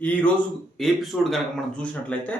ఈ రోజు ఎపిసోడ్ కనుక మనం చూసినట్లయితే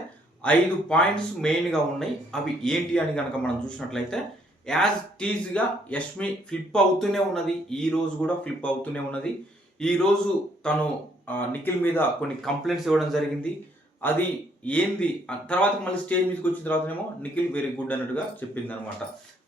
ఐదు పాయింట్స్ మెయిన్గా ఉన్నాయి. అవి ఏంటి అని కనుక మనం చూసినట్లయితే యాజ్ టీజ్గా యష్మి ఫ్లిప్ అవుతూనే ఉన్నది. ఈ రోజు కూడా ఫ్లిప్ అవుతూనే ఉన్నది. ఈ రోజు తను నిఖిల్ మీద కొన్ని కంప్లైంట్స్ ఇవ్వడం జరిగింది. అది ఏంది? తర్వాత మళ్ళీ స్టేజ్ మీదకి వచ్చిన తర్వాతనేమో నిఖిల్ వెరీ గుడ్ అన్నట్టుగా చెప్పింది అనమాట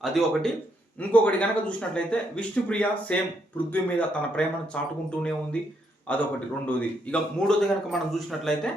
అది ఒకటి. ఇంకొకటి కనుక చూసినట్లయితే విష్ణుప్రియ సేమ్ పృథ్వీ మీద తన ప్రేమను చాటుకుంటూనే ఉంది. అదొకటి. రెండోది ఇక మూడోది కనుక మనం చూసినట్లయితే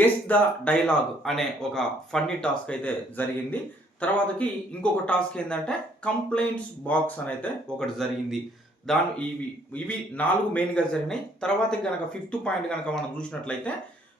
గెస్ ద డైలాగ్ అనే ఒక ఫన్నీ టాస్క్ అయితే జరిగింది. తర్వాతకి ఇంకొక టాస్క్ ఏంటంటే కంప్లైంట్స్ బాక్స్ అని అయితే ఒకటి జరిగింది. దాని ఇవి ఇవి నాలుగు మెయిన్గా జరిగినాయి. తర్వాత కనుక ఫిఫ్త్ పాయింట్ కనుక మనం చూసినట్లయితే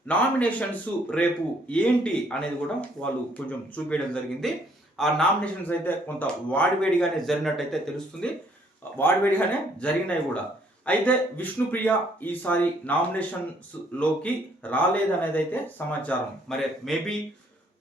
నామినేషన్స్ రేపు ఏంటి అనేది కూడా వాళ్ళు కొంచెం చూపించడం జరిగింది. ఆ నామినేషన్స్ అయితే కొంత వాడివేడిగానే జరిగినట్టయితే తెలుస్తుంది. వాడివేడిగానే జరిగినాయి కూడా. అయితే విష్ణుప్రియ ఈసారి నామినేషన్స్లోకి రాలేదనేది అయితే సమాచారం. మరి మేబీ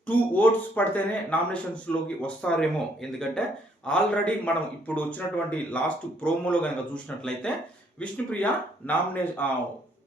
టూ ఓట్స్ పడితేనే నామినేషన్స్లోకి వస్తారేమో. ఎందుకంటే ఆల్రెడీ మనం ఇప్పుడు వచ్చినటువంటి లాస్ట్ ప్రోమోలో కనుక చూసినట్లయితే విష్ణుప్రియ నామినే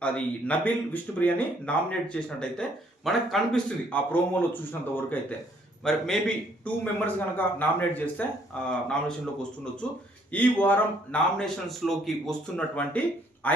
అది నబిల్ విష్ణుప్రియని నామినేట్ చేసినట్టయితే మనకు కనిపిస్తుంది ఆ ప్రోమోలో చూసినంత వరకు అయితే. మరి మేబీ టూ మెంబర్స్ కనుక నామినేట్ చేస్తే నామినేషన్లోకి వస్తుండొచ్చు. ఈ వారం నామినేషన్స్లోకి వస్తున్నటువంటి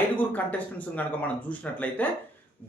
ఐదుగురు కంటెస్టెంట్స్ కనుక మనం చూసినట్లయితే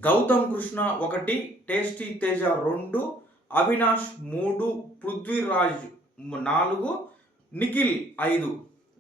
గౌతమ్ కృష్ణ ఒకటి టేస్టీ తేజ రెండు అవినాష్ మూడు పృథ్వీరాజ్ నాలుగు నిఖిల్ ఐదు.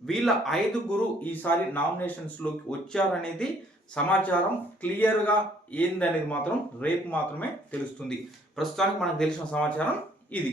వీళ్ళ ఐదుగురు ఈసారి నామినేషన్స్లోకి వచ్చారనేది సమాచారం క్లియర్గా ఏందనేది మాత్రం రేపు మాత్రమే తెలుస్తుంది. ప్రస్తుతానికి మనకు తెలిసిన సమాచారం ఇది.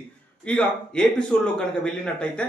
ఇక ఎపిసోడ్లో కనుక వెళ్ళినట్టయితే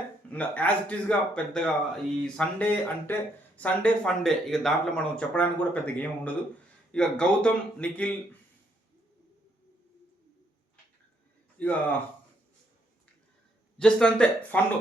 యాజ్ ఇట్ ఈస్గా పెద్దగా ఈ సండే అంటే సండే ఫండే ఇక దాంట్లో మనం చెప్పడానికి కూడా పెద్దగా ఏం ఉండదు. ఇక గౌతమ్ నిఖిల్ ఇక జస్ట్ అంతే ఫన్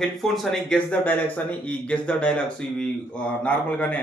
హెడ్ ఫోన్స్ అని గెస్ ద డైలాగ్స్ అని ఈ గెస్ ద డైలాగ్స్ ఇవి నార్మల్గానే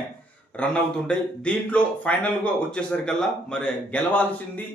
రన్ అవుతుంటాయి. దీంట్లో ఫైనల్గా వచ్చేసరికల్లా మరి గెలవాల్సింది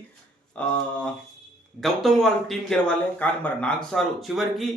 గౌతమ్ వాళ్ళ టీం గెలవాలి. కానీ మరి నాగ్ సారు చివరికి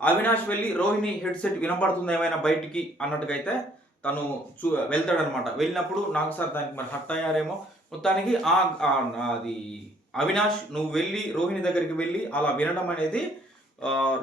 అవినాష్ వెళ్ళి రోహిణి హెడ్సెట్ వినపడుతుంది ఏమైనా బయటికి అన్నట్టుగా అయితే తను చూ వెళ్తాడనమాట వెళ్ళినప్పుడు నాగ్ సార్ దానికి మరి హట్ అయ్యారేమో. మొత్తానికి ఆ అది అవినాష్ నువ్వు వెళ్ళి రోహిణి దగ్గరికి వెళ్ళి అలా వినడం అనేది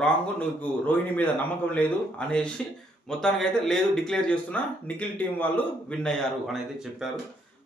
రాంగ్ నువ్వు రోహిణి మీద నమ్మకం లేదు అనేసి మొత్తానికి అయితే లేదు డిక్లేర్ చేస్తున్నా నిఖిల్ టీం వాళ్ళు విన్ అయ్యారు అనేది చెప్పారు.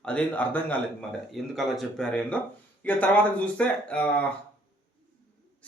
అదేం అర్థం కాలేదు మరి. ఎందుకు అలా చెప్పారు ఏందో. ఇక తర్వాత చూస్తే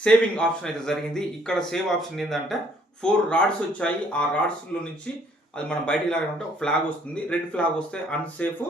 సేవింగ్ ఆప్షన్ అయితే జరిగింది. ఇక్కడ సేవ్ ఆప్షన్ ఏంటంటే ఫోర్ రాడ్స్ వచ్చాయి. ఆ రాడ్స్లో నుంచి అది మనం బయటికి లాగాలంటే ఒక ఫ్లాగ్ వస్తుంది. రెడ్ ఫ్లాగ్ వస్తే అన్సేఫ్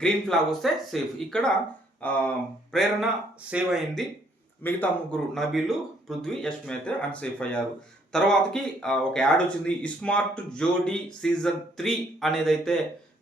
గ్రీన్ ఫ్లాగ్ వస్తే సేఫ్ ఇక్కడ ప్రేరణ సేవ్ అయింది. మిగతా ముగ్గురు నబీలు పృథ్వీ యష్మి అయితే అన్సేఫ్ అయ్యారు. తర్వాతకి ఒక యాడ్ వచ్చింది. స్మార్ట్ జోడీ సీజన్ త్రీ అనేది అయితే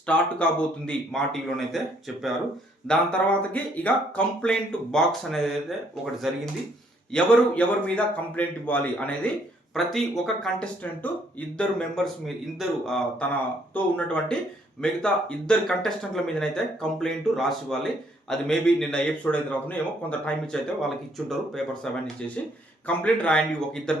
స్టార్ట్ కాబోతుంది. మా టీవీలోనైతే చెప్పారు. దాని తర్వాతకి ఇక కంప్లైంట్ బాక్స్ అనేది అయితే ఒకటి జరిగింది. ఎవరు ఎవరి మీద కంప్లైంట్ ఇవ్వాలి అనేది ప్రతి ఒక్క కంటెస్టెంట్ ఇద్దరు మెంబర్స్ మీద ఇద్దరు తనతో ఉన్నటువంటి మిగతా ఇద్దరు కంటెస్టెంట్ల మీదనైతే కంప్లైంట్ రాసి ఇవ్వాలి. అది మేబీ నిన్న ఎపిసోడ్ అయిన తర్వాత ఏమో కొంత టైం ఇచ్చి అయితే వాళ్ళకి ఇచ్చుంటారు పేపర్స్ అవన్నీ ఇచ్చేసి కంప్లైంట్ రాయండి ఒక ఇద్దరు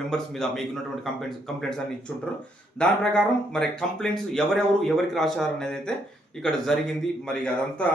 మెంబర్స్ మీద మీకు ఉన్నటువంటి కంప్లైంట్స్ కంప్లైంట్స్ అన్ని ఇచ్చుంటారు. దాని ప్రకారం మరి కంప్లైంట్స్ ఎవరెవరు ఎవరికి రాశారు అనేది అయితే ఇక్కడ జరిగింది. మరి అదంతా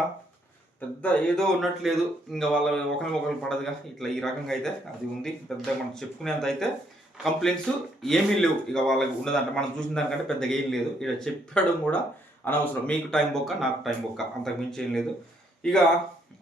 పెద్ద ఏదో ఉన్నట్లేదు. ఇంకా వాళ్ళ ఒకరి ఒకరు పడదుగా. ఇట్లా ఈ రకంగా అయితే అది ఉంది. పెద్ద మనం చెప్పుకునేంత అయితే కంప్లైంట్స్ ఏమీ లేవు. ఇక వాళ్ళకి ఉన్నదంటే. మనం చూసిన దానికంటే పెద్దగా ఏం లేదు. ఇక చెప్పడం కూడా అనవసరం. మీకు టైం బొక్క నాకు టైం బొక్క. అంతకు మించి ఏం లేదు. ఇక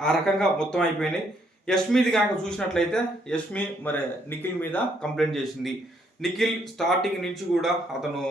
ఆ రకంగా మొత్తం అయిపోయినాయి. యష్మిది కనుక చూసినట్లయితే యష్మి మరి నిఖిల్ మీద కంప్లైంట్ చేసింది. నిఖిల్ స్టార్టింగ్ నుంచి కూడా అతను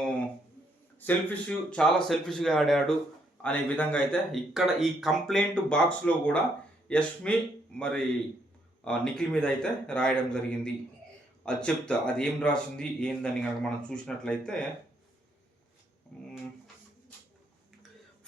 సెల్ఫిష్ చాలా సెల్ఫిష్గా ఆడాడు. అనే విధంగా అయితే ఇక్కడ ఈ కంప్లైంట్ బాక్స్లో కూడా యష్మి మరి నిఖిల్ మీద అయితే రాయడం జరిగింది. అది చెప్తా అది ఏం రాసింది ఏందని కనుక మనం చూసినట్లయితే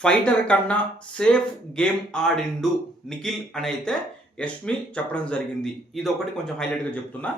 ఫైటర్ కన్నా సేఫ్ గేమ్ ఆడిండు నిఖిల్ అని అయితే యష్మి చెప్పడం జరిగింది. ఇది ఒకటి కొంచెం హైలైట్గా చెప్తున్నా.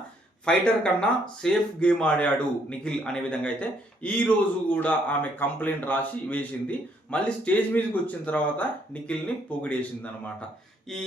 ఫైటర్ కన్నా సేఫ్ గేమ్ ఆడాడు నిఖిల్ అనే విధంగా అయితే ఈ రోజు కూడా ఆమె కంప్లైంట్ రాసి వేసింది. మళ్ళీ స్టేజ్ మీదకి వచ్చిన తర్వాత నిఖిల్ని పొగిడేసింది అనమాట ఈ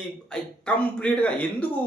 కంప్లీట్గా ఎందుకు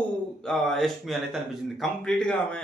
యష్మి అనేది అనిపించింది? కంప్లీట్గా ఆమె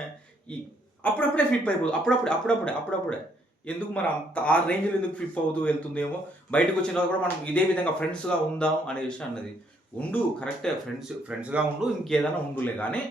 ఈ అప్పుడప్పుడే ఫ్లిప్ అయిపోతుంది అప్పుడప్పుడే అప్పుడప్పుడే అప్పుడప్పుడే. ఎందుకు మరి అంత ఆ రేంజ్లో ఎందుకు ఫ్లిప్ అవుతూ వెళ్తుందేమో? బయటకు వచ్చిన తర్వాత కూడా మనం ఇదే విధంగా ఫ్రెండ్స్గా ఉందాం అనేసి అన్నది. ఉండు కరెక్టే ఫ్రెండ్స్ ఫ్రెండ్స్గా ఉండు ఇంకేదైనా ఉండులే. కానీ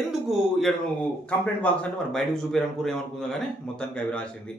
ఎందుకు ఇక్కడ నువ్వు కంప్లైంట్ బాక్స్ అంటే మరి బయటకు చూపించాలనుకుని ఏమనుకుందా కానీ మొత్తానికి అవి రాసింది.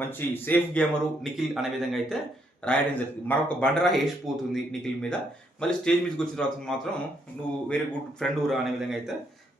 మంచి సేఫ్ గేమరు నిఖిల్ అనే విధంగా అయితే రాయడం జరిగింది. మరొక బండరా వేసిపోతుంది నిఖిల్ మీద. మళ్ళీ స్టేజ్ మీదకి వచ్చిన తర్వాత మాత్రం నువ్వు వెరీ గుడ్ ఫ్రెండ్ ఊరా అనే విధంగా అయితే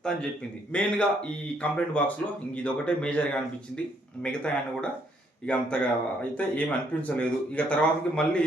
తను చెప్పింది. మెయిన్గా ఈ కంప్లైంట్ బాక్స్లో ఇంక ఇదొకటే మేజర్గా అనిపించింది. మిగతా ఆయన కూడా ఇక అంతగా అయితే ఏమి అనిపించలేదు. ఇక తర్వాతకి మళ్ళీ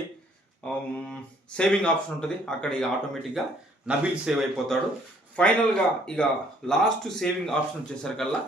సేవింగ్ ఆప్షన్ ఉంటుంది. అక్కడ ఇక ఆటోమేటిక్గా నబిల్ సేవ్ అయిపోతాడు. ఫైనల్గా ఇక లాస్ట్ సేవింగ్ ఆప్షన్ వచ్చేసరికల్లా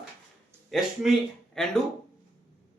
యష్మి అండ్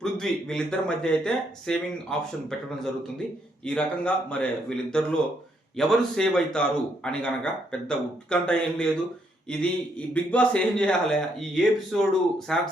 పృథ్వీ వీళ్ళిద్దరి మధ్య అయితే సేవింగ్ ఆప్షన్ పెట్టడం జరుగుతుంది. ఈ రకంగా మరి వీళ్ళిద్దరిలో ఎవరు సేవ్ అవుతారు అని కనుక పెద్ద ఉత్కంఠ ఏం లేదు. ఇది ఈ బిగ్ బాస్ ఏం చేయాలి? ఈ ఎపిసోడ్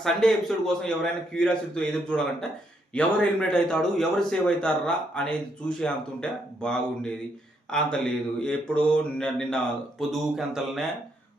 సండే ఎపిసోడ్ కోసం ఎవరైనా క్యూరియాసిటీతో ఎదురు చూడాలంటే ఎవరు ఎలిమినేట్ అవుతాడు ఎవరు సేవ్ అవుతారా? అనేది చూసే అంత ఉంటే బాగుండేది. అంత లేదు. ఎప్పుడో నిన్న నిన్న పొదువుకి అంతలనే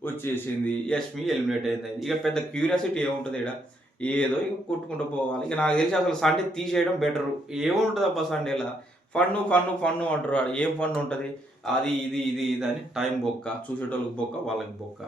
వచ్చేసింది. యష్మి ఎలిమినేట్ అయింది. ఇక పెద్ద క్యూరియాసిటీ ఏముంటుంది ఇక్కడ ఏదో ఇక కొట్టుకుంటూ పోవాలి. ఇక నాకు తెలిసి అసలు సండే తీసేయడం బెటరు ఏముంటుంది అబ్బా సండేలా ఫన్ను ఫన్ను ఫన్ను అంటారు ఆడ. ఏం ఫన్ ఉంటుంది? అది ఇది ఇది ఇది అని టైం బొక్క. చూసేటోళ్ళకి బొక్క వాళ్ళకి బొక్క.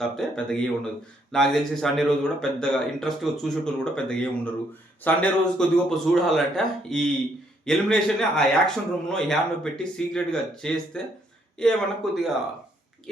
తప్పితే పెద్దగా ఏమి ఉండదు. నాకు తెలిసి సండే రోజు కూడా పెద్దగా ఇంట్రెస్ట్గా చూసేటోళ్ళు కూడా పెద్దగా ఏమి ఉండరు. సండే రోజు కొద్ది గొప్ప చూడాలంటే ఈ ఎలిమినేషన్ ఆ యాక్షన్ రూమ్లో హ్యాండ్ పెట్టి సీక్రెట్గా చేస్తే ఏమన్నా కొద్దిగా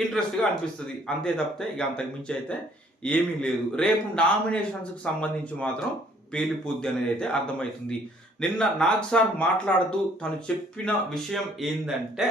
ఇంట్రెస్ట్గా అనిపిస్తుంది. అంతే తప్పితే ఇక అంతకు మించి అయితే ఏమీ లేదు. రేపు నామినేషన్స్కి సంబంధించి మాత్రం పేలిపోద్ది అనేది అయితే అర్థమవుతుంది. నిన్న నాగ్ సార్ మాట్లాడుతూ తను చెప్పిన విషయం ఏంటంటే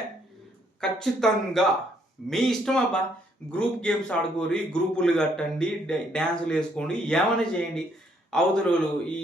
ఖచ్చితంగా మీ ఇష్టం అబ్బా. గ్రూప్ గేమ్స్ ఆడుకోరి గ్రూపులు కట్టండి డ్యాన్సులు వేసుకోండి ఏమైనా చేయండి. అవతలు ఈ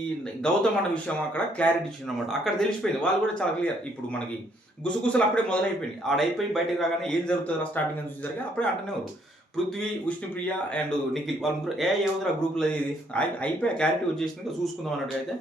గౌతమ్ అన్న విషయం అక్కడ క్లారిటీ ఇచ్చిందన్నమాట అక్కడ తెలిసిపోయింది. వాళ్ళు కూడా చాలా క్లియర్ ఇప్పుడు మనకి గుసగుసలు అప్పుడే మొదలైపోయింది ఆడైపోయి బయటకు రాగానే ఏం జరుగుతుందో స్టార్టింగ్ అని చూసేసరికి అప్పుడే అంటనేవారు పృథ్వీ విష్ణుప్రియ అండ్ నిఖిల్ వాళ్ళ ముగ్గురు ఏ ఏముందిరా గ్రూపులో ఇది? అయిపోయి క్లారిటీ వచ్చేసింది. చూసుకుందాం అన్నట్టు అయితే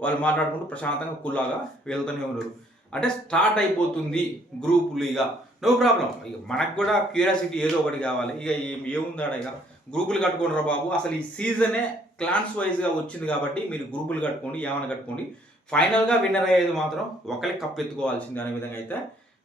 వాళ్ళు మాట్లాడుకుంటూ ప్రశాంతంగా కుల్లాగా వెళ్తూనే ఉన్నారు. అంటే స్టార్ట్ అయిపోతుంది గ్రూపులు ఇక. నో ప్రాబ్లం ఇక మనకు కూడా క్యూరియాసిటీ ఏదో ఒకటి కావాలి. ఇక ఏముందాడ ఏముంది ఇక? గ్రూపులు కట్టుకోండి రా బాబు. అసలు ఈ సీజనే క్లాన్స్ వైజ్గా వచ్చింది కాబట్టి మీరు గ్రూపులు కట్టుకోండి ఏమైనా కట్టుకోండి. ఫైనల్గా విన్నర్ అయ్యేది మాత్రం ఒకరి కప్ ఎత్తుకోవాల్సింది అనే విధంగా అయితే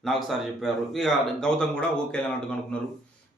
నాకు సార్ చెప్పారు. ఇక గౌతమ్ కూడా ఓకే అన్నట్టు అనుకున్నారు.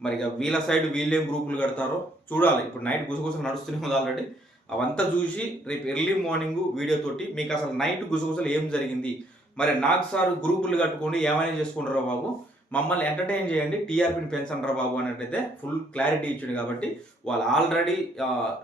మరి ఇక వీళ్ళ సైడ్ వీళ్ళేం గ్రూపులు కడతారో చూడాలి. ఇప్పుడు నైట్ గుసగుసలు నడుస్తూనే ఉంది ఆల్రెడీ అవంతా చూసి రేపు ఎర్లీ మార్నింగ్ వీడియోతోటి మీకు అసలు నైట్ గుసగుసలు ఏం జరిగింది? మరి నాకు సార్ గ్రూపులు కట్టుకొని ఏమైనా చేసుకుంటారో బాబు? మమ్మల్ని ఎంటర్టైన్ చేయండి టీఆర్పీని పెంచండి రా బాబు అన్నట్టయితే ఫుల్ క్లారిటీ ఇచ్చాడు కాబట్టి వాళ్ళు ఆల్రెడీ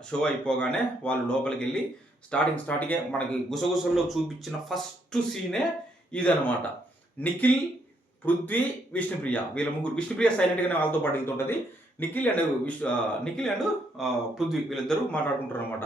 షో అయిపోగానే వాళ్ళు లోపలికి వెళ్ళి స్టార్టింగ్ స్టార్టింగే మనకి గుసగుసల్లో చూపించిన ఫస్ట్ సీనే ఇదనమాట నిఖిల్ పృథ్వీ విష్ణుప్రియ వీళ్ళ ముగ్గురు. విష్ణుప్రియ సైలెంట్గానే వాళ్ళతో పాటు వెళ్తుంటుంది. నిఖిల్ అండ్ విష్ణు నిఖిల్ అండ్ పృథ్వీ వీళ్ళిద్దరూ మాట్లాడుకుంటారు అనమాట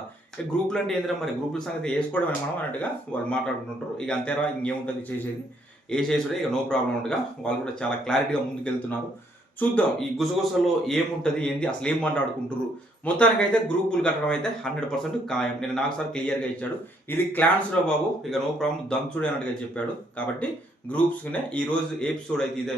గ్రూపులు అంటే ఏంద్రా మరి? గ్రూపుల సంగతి వేసుకోవడమే మనం అన్నట్టుగా వాళ్ళు మాట్లాడుకుంటుంటారు. ఇక అంతేరా ఇంకేముంటుంది చేసేది? ఏ ఇక నో ప్రాబ్లం ఉండగా వాళ్ళు కూడా చాలా క్లారిటీగా ముందుకెళ్తున్నారు. చూద్దాం ఈ గుసగుసలో ఏముంటుంది ఏంది అసలు ఏం మాట్లాడుకుంటారు మొత్తానికైతే గ్రూపులు కట్టడం అయితే హండ్రెడ్ పర్సెంట్ ఖాయం. నేను నాకు సార్ క్లియర్గా ఇచ్చాడు. ఇది క్లాన్స్ రా బాబు ఇక నో ప్రాబ్లం దంచుడే అన్నట్టుగా చెప్పాడు. కాబట్టి గ్రూప్స్నే ఈ రోజు ఎపిసోడ్ అయితే ఇదే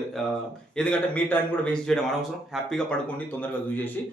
ఎందుకంటే మీ టైం కూడా వేస్ట్ చేయడం అనవసరం. హ్యాపీగా పడుకోండి తొందరగా చూసేసి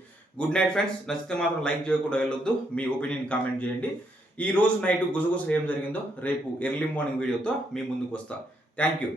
గుడ్ నైట్ ఫ్రెండ్స్ నచ్చితే మాత్రం లైక్ చేయకుండా వెళ్ళొద్దు. మీ ఒపీనియన్ కామెంట్ చేయండి. ఈ రోజు నైట్ గుసగుసలు ఏం జరిగిందో రేపు ఎర్లీ మార్నింగ్ వీడియోతో మీ ముందుకు వస్తా. Thank you.